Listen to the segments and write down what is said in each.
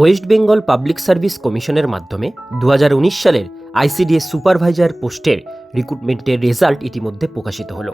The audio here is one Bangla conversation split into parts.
ওয়েস্ট বেঙ্গল পাবলিক সার্ভিস কমিশনের মাধ্যমে দু হাজার উনিশ সালের আইসিডিএস সুপারভাইজার পোস্টের রিক্রুটমেন্টের রেজাল্ট ইতিমধ্যে প্রকাশিত হলো।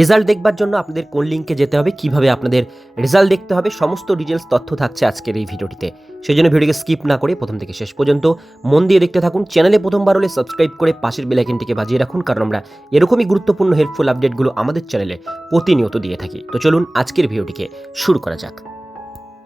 রেজাল্ট দেখবার জন্য আপনাদের কোন লিঙ্কে যেতে হবে, কীভাবে আপনাদের রেজাল্ট দেখতে হবে, সমস্ত ডিটেলস তথ্য থাকছে আজকের এই ভিডিওটিতে। সেই জন্য ভিডিওকে স্কিপ না করে প্রথম থেকে শেষ পর্যন্ত মন দিয়ে দেখতে থাকুন। চ্যানেলে প্রথমবার হলে সাবস্ক্রাইব করে পাশের বেলাইকেনটিকে বাজিয়ে রাখুন, কারণ আমরা এরকমই গুরুত্বপূর্ণ হেল্পফুল আপডেটগুলো আমাদের চ্যানেলে প্রতিনিয়ত দিয়ে থাকি। তো চলুন আজকের ভিডিওটিকে শুরু করা যাক।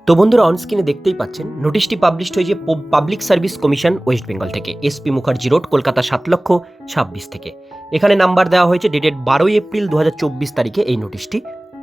তো বন্ধুরা অনস্ক্রিনে দেখতেই পাচ্ছেন নোটিশটি পাবলিশড হয়েছে public service commission West Bengal থেকে এসপি মুখার্জি রোড কলকাতা সাত লক্ষ ছাব্বিশ থেকে। এখানে নাম্বার দেওয়া হয়েছে ডেটেড বারোই এপ্রিল দু হাজার চব্বিশ তারিখে এই নোটিশটি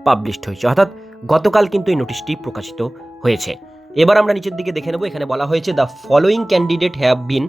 পাবলিশড হয়েছে। অর্থাৎ গতকাল কিন্তু এই নোটিশটি প্রকাশিত হয়েছে। এবার আমরা নিচের দিকে দেখে নেব। এখানে বলা হয়েছে the following candidate have been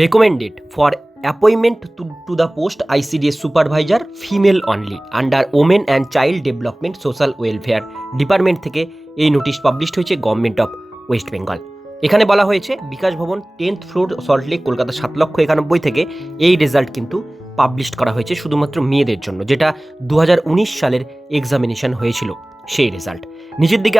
recommended for appointment to to the post ICDS supervisor female only under women and child development social welfare department থেকে এই নোটিশ পাবলিশড হয়েছে গভর্নমেন্ট অফ ওয়েস্ট বেঙ্গল এখানে বলা হয়েছে, বিকাশ ভবন টেন্থ ফ্লোর সল্টলেক কলকাতা সাত লক্ষ একানব্বই থেকে এই রেজাল্ট কিন্তু পাবলিশ করা হয়েছে শুধুমাত্র মেয়েদের জন্য, যেটা দু হাজার উনিশ সালের এক্সামিনেশন হয়েছিল সেই রেজাল্ট নিচের দিকে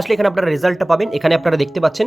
আসলে এখানে আপনারা রেজাল্টটা পাবেন। এখানে আপনারা দেখতে পাচ্ছেন,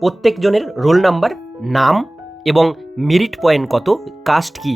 প্রত্যেকজনের রোল নাম্বার নাম এবং মেরিট পয়েন্ট কত কাস্ট কি,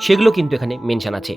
সেগুলো কিন্তু এখানে মেনশন আছে।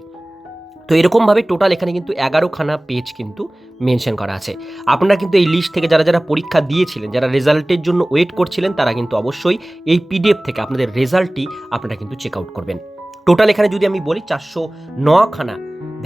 তো এরকমভাবে টোটাল এখানে কিন্তু এগারোখানা পেজ কিন্তু মেনশন করা আছে। আপনারা কিন্তু এই লিস্ট থেকে যারা যারা পরীক্ষা দিয়েছিলেন, যারা রেজাল্টের জন্য ওয়েট করছিলেন, তারা কিন্তু অবশ্যই এই পিডিএফ থেকে আপনাদের রেজাল্টটি আপনারা কিন্তু চেক আউট করবেন। টোটাল এখানে যদি আমি বলি, চারশো নখানা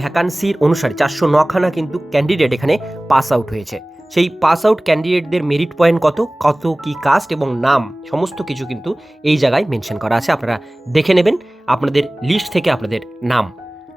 ভ্যাকান্সির অনুসারে, চারশো নখানা কিন্তু ক্যান্ডিডেট এখানে পাস আউট হয়েছে। সেই পাস আউট ক্যান্ডিডেটদের মেরিট পয়েন্ট কত কত কি কাস্ট এবং নাম, সমস্ত কিছু কিন্তু এই জায়গায় মেনশন করা আছে। আপনারা দেখে নেবেন আপনাদের লিস্ট থেকে আপনাদের নাম।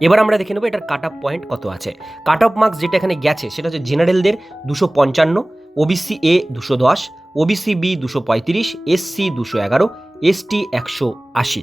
এবার আমরা দেখে নেব এটার কাট অফ পয়েন্ট কত আছে। কাট অফ মার্কস যেটা এখানে গেছে, সেটা হচ্ছে জেনারেলদের দুশো পঞ্চান্ন ওবিসি এ দুশো দশ ওবিসি বি দুশো পঁয়ত্রিশ এসসি দুশো এগারো এসটি একশো আশি।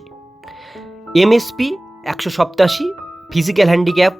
এমএসপি একশো সপ্তাশি ফিজিক্যাল হ্যান্ডিক্যাপ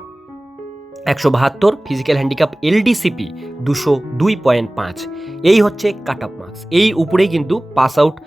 একশো বাহাত্তর ফিজিক্যাল হ্যান্ডিক্যাপ এলডিসিপি দুশো দুই পয়েন্ট পাঁচ। এই হচ্ছে কাট অফ মার্কস এই উপরেই কিন্তু পাস আউট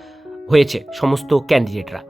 হয়েছে সমস্ত ক্যান্ডিডেটরা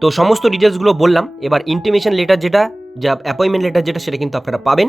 তো সমস্ত ডিটেলসগুলো বললাম। এবার ইন্টিমেশন লেটার যেটা, যা অ্যাপয়েন্টমেন্ট লেটার যেটা, সেটা কিন্তু আপনারা পাবেন।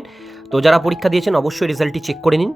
তো যারা পরীক্ষা দিয়েছেন, অবশ্যই রেজাল্টটি চেক করে নিন।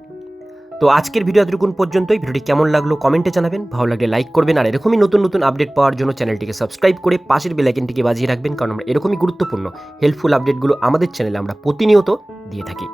তো আজকের ভিডিও এতটুকুন পর্যন্তই। ভিডিওটি কেমন লাগল কমেন্টে জানাবেন। ভালো লাগলে লাইক করবেন আর এরকমই নতুন নতুন আপডেট পাওয়ার জন্য চ্যানেলটিকে সাবস্ক্রাইব করে পাশের বেলাইকেনটিকে বাজিয়ে রাখবেন কারণ আমরা এরকমই গুরুত্বপূর্ণ হেল্পফুল আপডেটগুলো আমাদের চ্যানেলে আমরা প্রতিনিয়ত দিয়ে থাকি।